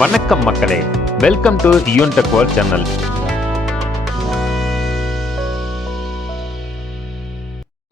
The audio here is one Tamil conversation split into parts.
வணக்கம் மக்களே. Welcome to Yun tech world channel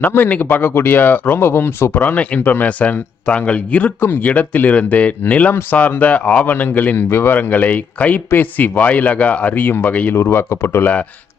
நம்ம இன்னைக்கு பார்க்கக்கூடிய ரொம்பவும் சூப்பரான இன்ஃபர்மேஷன் தாங்கள் இருக்கும் இடத்திலிருந்து நிலம் சார்ந்த ஆவணங்களின் விவரங்களை கைபேசி வாயிலாக அறியும் வகையில் உருவாக்கப்பட்டுள்ள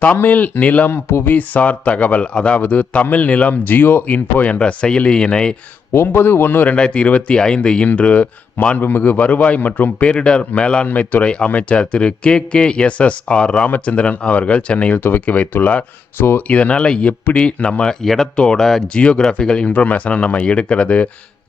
தமிழ் நிலம் புவிசார் தகவல் அதாவது தமிழ் நிலம் ஜியோ இன்ஃபோ என்ற செயலியினை ஒன்பது ஒன்று ரெண்டாயிரத்தி இருபத்தி ஐந்து இன்று மாண்புமிகு வருவாய் மற்றும் பேரிடர் மேலாண்மைத்துறை அமைச்சர் Thiru K K S S R Ramachandran அவர்கள் சென்னையில் துவக்கி வைத்துள்ளார். ஸோ இதனால் எப்படி நம்ம இடத்தோட ஜியோகிராஃபிக்கல் இன்ஃபர்மேஷனை நம்ம எடுக்கிறது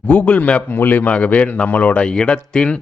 கூகுள் மேப் மூலியமாகவே நம்மளோட இடத்தின்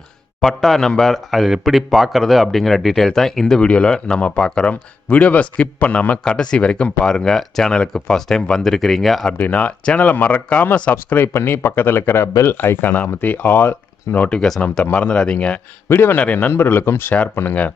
பட்டா நம்பர் அது எப்படி பார்க்குறது அப்படிங்கிற டீட்டெயில் தான் இந்த வீடியோவில் நம்ம பார்க்குறோம். வீடியோவை ஸ்கிப் பண்ணாமல் கடைசி வரைக்கும் பாருங்கள் சேனலுக்கு ஃபஸ்ட் டைம் வந்திருக்கிறீங்க அப்படின்னா சேனலை மறக்காமல் சப்ஸ்கிரைப் பண்ணி பக்கத்தில் இருக்கிற பெல் ஐக்கானை அமர்த்தி ஆல் நோட்டிஃபிகேஷன் அமர்த்த மறந்துடாதீங்க. வீடியோவை நிறைய நண்பர்களுக்கும் ஷேர் பண்ணுங்கள்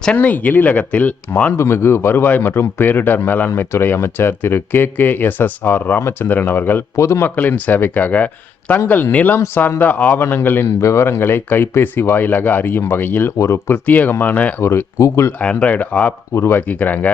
சென்னை எழிலகத்தில் மாண்புமிகு வருவாய் மற்றும் பேரிடர் மேலாண்மைத்துறை அமைச்சர் Thiru K K S S R Ramachandran அவர்கள் பொதுமக்களின் சேவைக்காக தங்கள் நிலம் சார்ந்த ஆவணங்களின் விவரங்களை கைபேசி வாயிலாக அறியும் வகையில் ஒரு பிரத்யேகமான ஒரு கூகுள் ஆண்ட்ராய்டு ஆப் உருவாக்கிக்கிறாங்க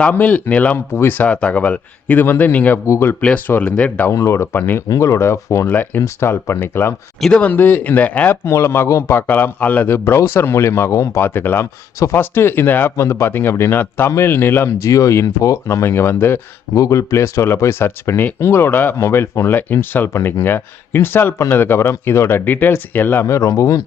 தமிழ் நிலம் புவிசா தகவல். இது வந்து நீங்கள் கூகுள் ப்ளே ஸ்டோர்லேருந்தே டவுன்லோடு பண்ணி உங்களோட ஃபோனில் இன்ஸ்டால் பண்ணிக்கலாம். இதை வந்து இந்த ஆப் மூலமாகவும் பார்க்கலாம் அல்லது ப்ரௌசர் மூலியமாகவும் பார்த்துக்கலாம். ஸோ ஃபஸ்ட்டு இந்த ஆப் வந்து பார்த்திங்க அப்படின்னா தமிழ் நிலம் ஜியோ இன்ஃபோ நம்ம இங்கே வந்து கூகுள் ப்ளே ஸ்டோரில் போய் சர்ச் பண்ணி உங்களோட மொபைல் ஃபோனில் இன்ஸ்டால் பண்ணிக்கோங்க. இன்ஸ்டால் பண்ணதுக்கப்புறம் இதோட டீட்டெயில்ஸ் எல்லாமே ரொம்பவும்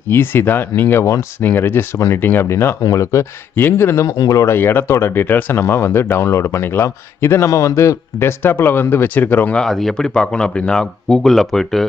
ஈஸி தான். நீங்கள் ஒன்ஸ் நீங்கள் ரெஜிஸ்டர் பண்ணிட்டீங்க அப்படின்னா உங்களுக்கு எங்கிருந்தும் உங்களோட இடத்தோட டீட்டெயில்ஸை நம்ம வந்து டவுன்லோடு பண்ணிக்கலாம். இதை நம்ம வந்து டெஸ்க்டாப்பில் வந்து வச்சுருக்கிறவங்க அது எப்படி பார்க்கணும் அப்படின்னா கூகுளில் போயிட்டு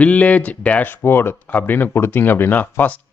வில்லேஜ் டேஷ்போர்டு அப்படின்னு கொடுத்தீங்க அப்படின்னா ஃபஸ்ட்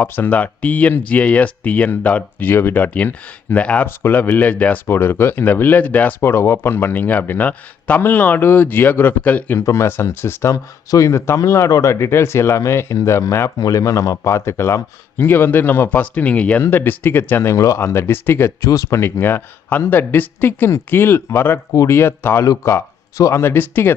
ஆப்ஷன் தான். TNGIS TN dot GOV dot in இந்த ஆப்ஸ்குள்ளே வில்லேஜ் டேஷ்போர்டு இருக்குது இந்த வில்லேஜ் டேஷ்போர்டை ஓப்பன் பண்ணீங்க அப்படின்னா Tamil Nadu geographical information system so இந்த தமிழ்நாடோட டீட்டெயில்ஸ் எல்லாமே இந்த மேப் மூலிமா நம்ம பார்த்துக்கலாம். இங்கே வந்து நம்ம ஃபஸ்ட்டு நீங்கள் எந்த டிஸ்ட்ரிக்டை சேர்ந்தீங்களோ அந்த டிஸ்ட்ரிக்டை சூஸ் பண்ணிக்கங்க. அந்த டிஸ்ட்ரிக்டின் கீழ் வரக்கூடிய தாலுக்கா ஸோ அந்த டிஸ்ட்ரிக்டை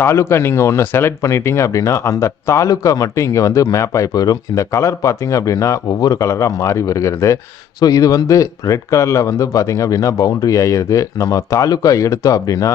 தாலுக்கா நீங்கள் ஒன்று செலக்ட் பண்ணிட்டீங்க அப்படின்னா அந்த தாலுக்கா மட்டும் இங்கே வந்து மேப் ஆகி போயிடும். இந்த கலர் பார்த்தீங்க அப்படின்னா ஒவ்வொரு கலராக மாறி வருகிறது. ஸோ இது வந்து ரெட் கலரில் வந்து பார்த்தீங்க அப்படின்னா பவுண்ட்ரி ஆகிடுது நம்ம தாலுக்கா எடுத்தோம் அப்படின்னா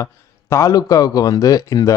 தாலுக்காவுக்கு வந்து இந்த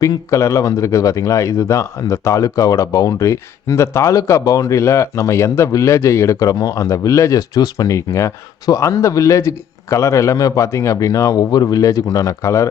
பிங்க் கலரில் வந்திருக்குது பார்த்தீங்களா? இதுதான் இந்த தாலுக்காவோட பவுண்ட்ரி இந்த தாலுக்கா பவுண்ட்ரியில் நம்ம எந்த வில்லேஜை எடுக்கிறோமோ அந்த வில்லேஜை சூஸ் பண்ணிக்கோங்க. ஸோ அந்த வில்லேஜ் கலர் எல்லாமே பார்த்தீங்க அப்படின்னா ஒவ்வொரு வில்லேஜுக்கு உண்டான கலர்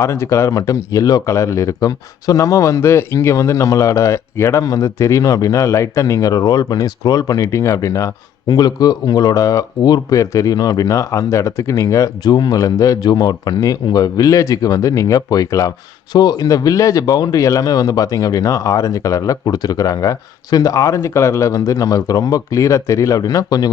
ஆரஞ்சு கலர் மட்டும் எல்லோ கலரில் இருக்கும். ஸோ நம்ம வந்து இங்கே வந்து நம்மளோட இடம் வந்து தெரியணும் அப்படின்னா லைட்டாக நீங்கள் ரோல் பண்ணி ஸ்க்ரோல் பண்ணிட்டீங்க அப்படின்னா உங்களுக்கு உங்களோட ஊர் பேர் தெரியணும் அப்படின்னா அந்த இடத்துக்கு நீங்கள் ஜூம்லேருந்து ஜூம் அவுட் பண்ணி உங்கள் வில்லேஜுக்கு வந்து நீங்கள் போய்க்கலாம். ஸோ இந்த வில்லேஜ் பவுண்ட்ரி எல்லாமே வந்து பார்த்திங்க அப்படின்னா ஆரஞ்சு கலரில் கொடுத்துருக்குறாங்க. ஸோ இந்த ஆரஞ்சு கலரில் வந்து நம்மளுக்கு ரொம்ப கிளியராக தெரியல அப்படின்னா கொஞ்சம்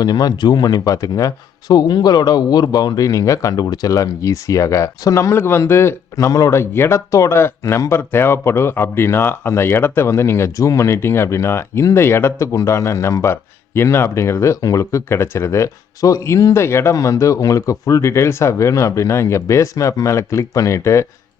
கொஞ்சமாக ஜூம் பண்ணி பார்த்துக்குங்க ஸோ உங்களோட ஊர் பவுண்ட்ரி நீங்கள் கண்டுபிடிச்சிடலாம் ஈஸியாக ஸோ நம்மளுக்கு வந்து நம்மளோட இடத்தோட நம்பர் தேவைப்படும் அப்படின்னா அந்த இடத்த வந்து நீங்கள் ஜூம் பண்ணிட்டீங்க அப்படின்னா இந்த இடத்துக்கு உண்டான நம்பர் என்ன அப்படிங்கிறது உங்களுக்கு கிடைச்சிருது. ஸோ இந்த இடம் வந்து உங்களுக்கு ஃபுல் டீட்டெயில்ஸாக வேணும் அப்படின்னா இங்கே பேஸ் மேப் மேலே கிளிக் பண்ணிவிட்டு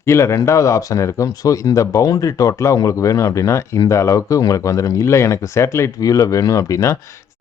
கீழே ரெண்டாவது ஆப்ஷன் இருக்கும். ஸோ இந்த பவுண்ட்ரி டோட்டலாக உங்களுக்கு வேணும் அப்படின்னா இந்த அளவுக்கு உங்களுக்கு வந்துடும். இல்லை எனக்கு சேட்டலைட் வியூவில் வேணும் அப்படின்னா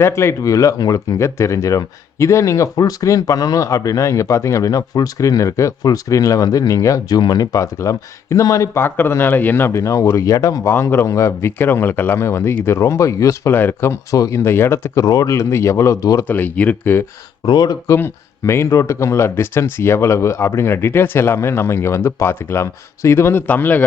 சேட்டலைட் வியூவில் உங்களுக்கு இங்கே தெரிஞ்சிடும். இதே நீங்கள் ஃபுல் ஸ்க்ரீன் பண்ணணும் அப்படின்னா இங்கே பார்த்தீங்க அப்படின்னா ஃபுல் ஸ்க்ரீன் இருக்குது ஃபுல் ஸ்க்ரீனில் வந்து நீங்கள் ஜூம் பண்ணி பார்த்துக்கலாம் இந்த மாதிரி பார்க்குறதுனால என்ன அப்படின்னா ஒரு இடம் வாங்குறவங்க விற்கிறவங்களுக்கு எல்லாமே வந்து இது ரொம்ப யூஸ்ஃபுல்லாக இருக்கும். ஸோ இந்த இடத்துக்கு ரோட்லேருந்து எவ்வளோ தூரத்தில் இருக்குது ரோடுக்கும் மெயின் ரோட்டுக்கும் உள்ள டிஸ்டன்ஸ் எவ்வளவு அப்படிங்கிற டீட்டெயில்ஸ் எல்லாமே நம்ம இங்கே வந்து பார்த்துக்கலாம். ஸோ இது வந்து தமிழக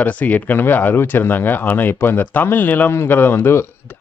அரசு ஏற்கனவே அறிவிச்சிருந்தாங்க. ஆனால் இப்போ இந்த தமிழ் நிலம்ங்கிறத வந்து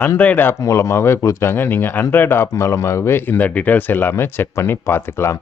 ஆண்ட்ராய்டு ஆப் மூலமாகவே கொடுத்துட்டாங்க. நீங்கள் ஆண்ட்ராய்டு ஆப் மூலமாகவே இந்த டீட்டெயில்ஸ் எல்லாமே செக் பண்ணி பார்த்துக்கலாம்.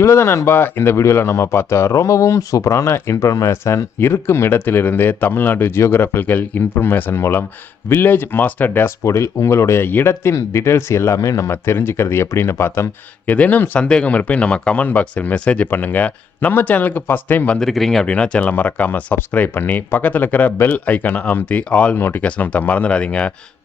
இவ்வளோதான் நண்பா. இந்த வீடியோவில் நம்ம பார்த்த ரொம்பவும் சூப்பரான இன்ஃபர்மேஷன் இருக்கும் இடத்திலிருந்தே தமிழ்நாடு ஜியோகிராஃபிக்கல் இன்ஃபர்மேஷன் மூலம் வில்லேஜ் மாஸ்டர் டேஷ்போர்டில் உங்களுடைய இடத்தின் டீட்டெயில்ஸ் எல்லாமே நம்ம தெரிஞ்சுக்கிறது எப்படின்னு பார்த்தோம். ஏதேனும் சந்தேகம் இருப்பேன் நம்ம கமெண்ட் பாக்ஸில் மெசேஜ் பண்ணுங்கள் நம்ம சேனலுக்கு ஃபஸ்ட் டைம் வந்திருக்கிறீங்க அப்படின்னா சேனலை மறக்காமல் சப்ஸ்கிரைப் பண்ணி பக்கத்தில் இருக்கிற பெல் ஐக்கனை அமுத்தி ஆல் நோட்டிஃபிகேஷன் மறந்துடாதீங்க.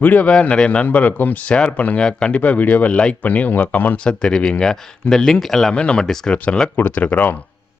வீடியோவை நிறைய நண்பர்களுக்கும் ஷேர் பண்ணுங்கள் கண்டிப்பாக வீடியோவை லைக் பண்ணி உங்கள் கமெண்ட்ஸை தெரிவிங்க. இந்த லிங்க் எல்லாமே நம்ம டிஸ் டிஸ்கிரிப்ஷனில் கொடுத்துருக்குறோம்.